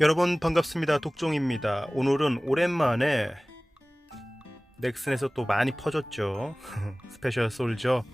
여러분 반갑습니다. 독종입니다. 오늘은 오랜만에 넥슨에서 또 많이 퍼졌죠. 스페셜 솔저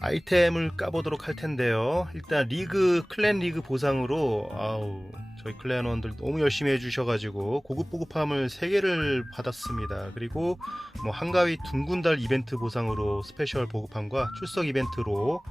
아이템을 까보도록 할 텐데요. 일단 리그 클랜 리그 보상으로 아우 저희 클랜원들 너무 열심히 해주셔가지고 고급 보급함을 3개를 받았습니다. 그리고 뭐 한가위 둥근달 이벤트 보상으로 스페셜 보급함과 출석 이벤트로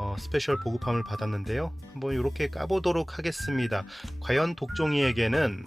어, 스페셜 보급함을 받았는데요. 한번 이렇게 까보도록 하겠습니다. 과연 독종이에게는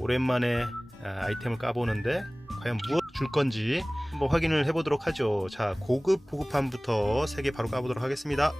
오랜만에 아, 아이템을 까보는데 과연 무엇 줄 건지 한번 확인을 해보도록 하죠. 자, 고급 보급함부터 3개 바로 까보도록 하겠습니다.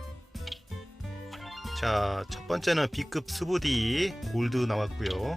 자, 첫 번째는 B급 스부디 골드 나왔고요.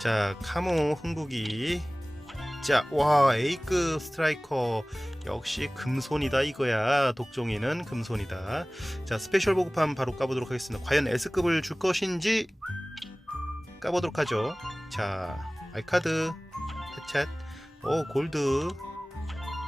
자, 카모 흥국이 자, 와, A급 스트라이커 역시 금손이다 이거야. 독종이는 금손이다. 자, 스페셜 보급함 바로 까보도록 하겠습니다. 과연 S급을 줄 것인지 까보도록 하죠. 자, 알카드, 해챗, 오, 골드,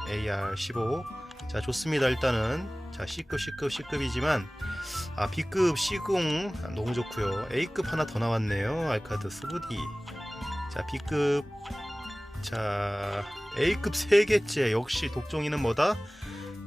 AR 15. 자, 좋습니다. 일단은 자, C급, C급, C급이지만 아, B급 C공 아, 너무 좋고요. A급 하나 더 나왔네요. 알카드 스부디. 자, B급 자, A급 3개째. 역시 독종이는 뭐다?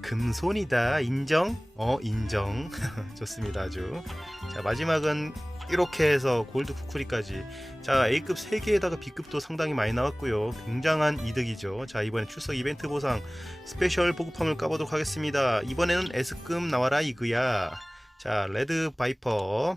금손이다. 인정? 어, 인정. 좋습니다. 아주. 자, 마지막은 이렇게 해서 골드 쿠쿠리까지. 자, A급 3개에다가 B급도 상당히 많이 나왔고요. 굉장한 이득이죠. 자, 이번에 출석 이벤트 보상 스페셜 보급함을 까보도록 하겠습니다. 이번에는 S급 나와라 이거야. 자, 레드 바이퍼.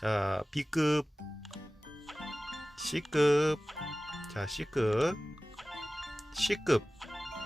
자, B급 C급 자 C급. C급.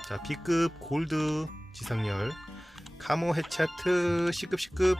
자 B급 골드 지상열 카모 해차트 C급 C급.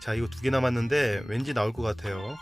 자 이거 두 개 남았는데 왠지 나올 것 같아요.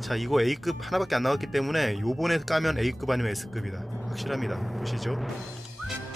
자 이거 A급 하나밖에 안 나왔기 때문에 요번에 까면 A급 아니면 S급이다. 확실합니다. 보시죠.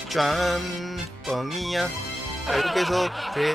짠. 뻥이야. 자 이렇게 해서 제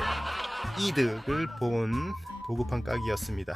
이득을 본 보급판 까기였습니다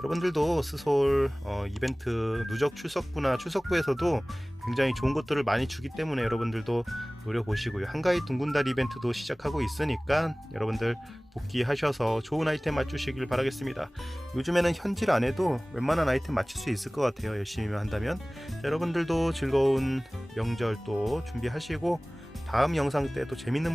여러분들도 스솔 어, 이벤트 누적 출석부나 출석부에서도 굉장히 좋은 것들을 많이 주기 때문에 여러분들도 노려보시고요. 한가위 둥근달 이벤트도 시작하고 있으니까 여러분들 복귀하셔서 좋은 아이템 맞추시길 바라겠습니다. 요즘에는 현질 안 해도 웬만한 아이템 맞출 수 있을 것 같아요. 열심히만 한다면. 자, 여러분들도 즐거운 명절 또 준비하시고 다음 영상 때 또 재밌는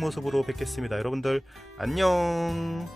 모습으로 뵙겠습니다. 여러분들 안녕.